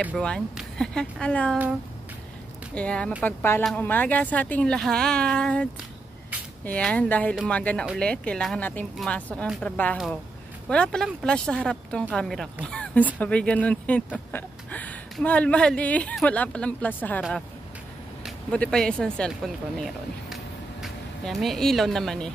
everyone. Hello. Yeah, mapagpalang umaga sa ating lahat. Ayan, dahil umaga na ulit, kailangan natin pumasok ng trabaho. Wala palang flash sa harap tong camera ko. Sabi ganun nito. Mahal-mahal eh. Wala palang flash sa harap. Buti pa yung isang cellphone ko meron. Ayan, may ilaw naman eh.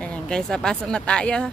Ayan guys, pasok na tayo.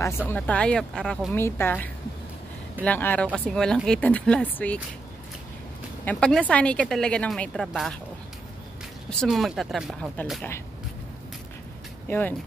Pasok na tayo para kumita. Ilang araw kasi walang kita na last week. Yan, pag nasanay ka talaga ng may trabaho, gusto mo magtatrabaho talaga. Yun.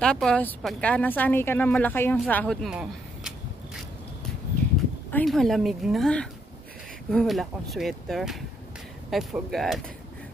Tapos, pagka nasanay ka na malaki yung sahod mo, ay malamig na. Oh, wala akong sweater. I forgot.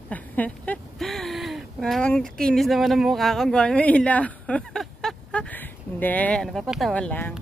Parang kinis naman ang mukha ko. Gawin mo ilaw. Hindi, ano papatawa lang.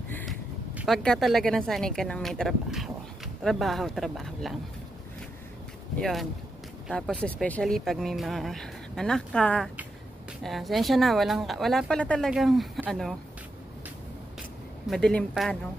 Pagka talaga nasanay ka ng may trabaho. Trabaho, trabaho lang. Yun. Tapos especially pag may mga anak ka. Uh, sensya na, walang, wala pala talagang ano, madilim pa, no?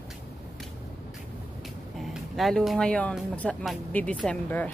Ayan. Lalo ngayon, magdi-December,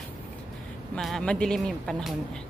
ma madilim yung panahon niya.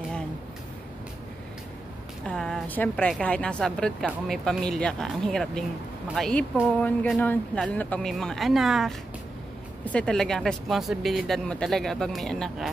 Ayan uh, syempre kahit nasa abroad ka kung may pamilya ka ang hirap ding makaipon ganon. Lalo na pag may mga anak. Kasi talagang responsibilidad mo talaga pag may anak ka.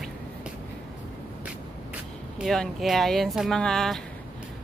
Yun kaya yan sa mga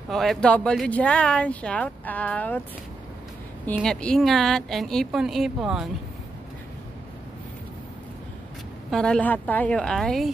OFW dyan. Shout out. Ingat ingat and ipon ipon. Para lahat tayo ay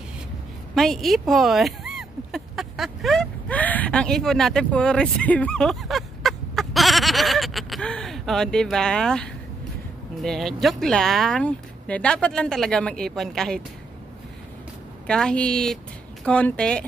may ipon Ang ipon natin puro resibo. oh, 'di ba? Hindi, joke lang. Hindi, dapat lang talaga mag-ipon kahit kahit konti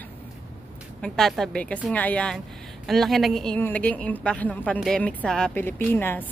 magtatabi kasi nga ayan ang laki naging, naging impact ng pandemic sa Pilipinas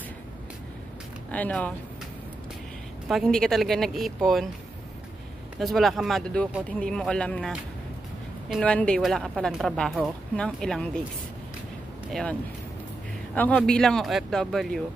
ano pag hindi ka talaga nag-ipon tapos wala kang madudukot hindi mo alam na in one day wala ka palang trabaho ng ilang days. Ayun. Ako bilang OFW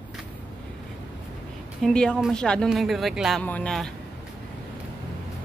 hindi ako masyadong nagreklamo na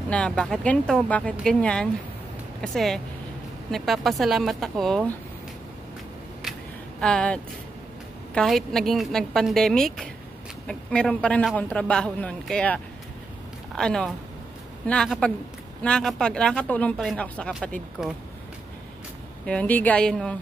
na bakit ganito, bakit ganyan. Kasi nagpapasalamat ako at kahit naging nag-pandemic nag, meron pa rin akong trabaho nun. Kaya ano nakakapag nakakapag, nakakatulong pa rin ako sa kapatid ko. Yun, hindi gaya nung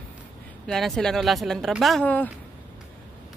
wala na sila, wala silang trabaho.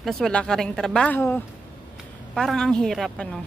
Plus wala ka rin trabaho. Parang ang hirap, ano.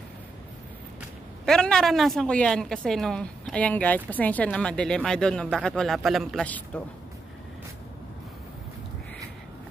Pero naranasan ko yan kasi nung, ayan guys, pasensya na madilim. I don't know bakit wala palang flash to.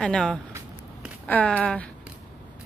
Ano, ah, uh,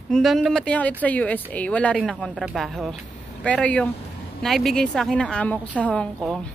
nung dumating ako dito sa USA, wala rin akong trabaho. Pero yung naibigay sa akin ng amo ko sa Hong Kong.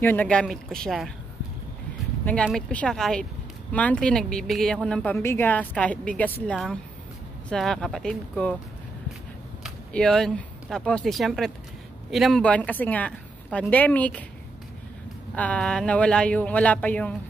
Yun nagamit ko siya. Nagamit ko siya kahit monthly nagbibigay ako ng pambigas kahit bigas lang sa kapatid ko. Yun. Tapos di syempre ilang buwan kasi nga pandemic uh, nawala yung wala pa yung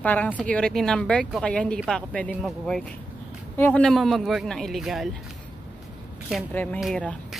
parang security number ko kaya hindi pa ako pwedeng mag work ayoko naman mag work ng illegal. Syempre mahirap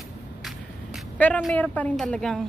pero mayroon pa rin talagang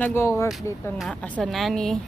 nag-work dito na as a nanny.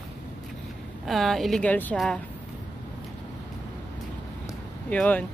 Uh, illegal siya. Yun.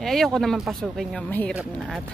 Eh, ayoko naman pasukin yung mahirap na at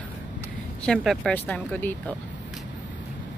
syempre first time ko dito.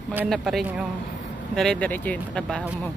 Maganda pa rin yung dire-diretso yung trabaho mo.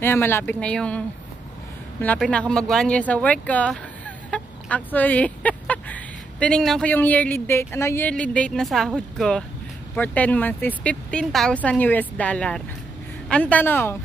Kaya malapit na yung malapit na ako mag one year sa work ko. Actually, tiningnan ko yung yearly date, ano yearly date na sahod ko for 10 months is 15,000 US dollar. Ang tanong,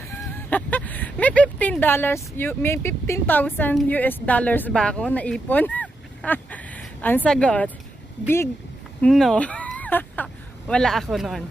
may 15 dollars, may 15,000 US dollars ba ako na ipon? Ang sagot, big no. wala ako noon.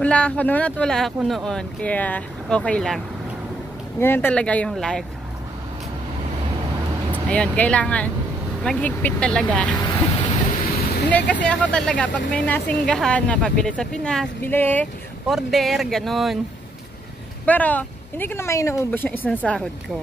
wala ako noon at wala ako noon. Kaya okay lang. Ganyan talaga yung life. Ayun, kailangan maghigpit talaga. Hindi kasi ako talaga, pag may nasinggahan na pabili sa Pinas, bili, order, ganun. Pero, hindi ko naman inuubos yung isang sahod ko.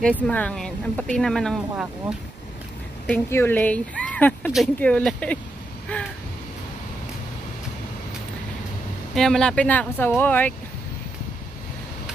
Guys, mahangin. Ang pati naman ng mukha ko. Thank you, Lay. Thank you, Lay. Ayan, malapit na ako sa work.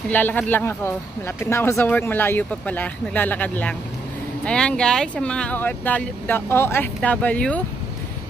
Naglalakad lang ako. Malapit na ako sa work, malayo pa pala. Naglalakad lang. Ayan guys, yung mga OFW, the OFW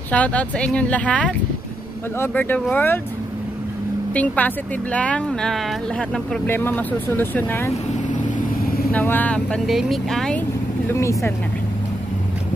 shout out sa inyong lahat. All over the world. Think positive lang na lahat ng problema masusolusyonan. Nawa, ang pandemic ay lumisan na.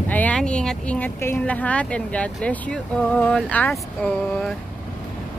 Ayan, ingat-ingat kayong lahat and God bless you all. Ask all.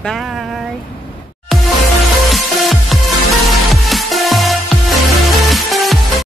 Bye!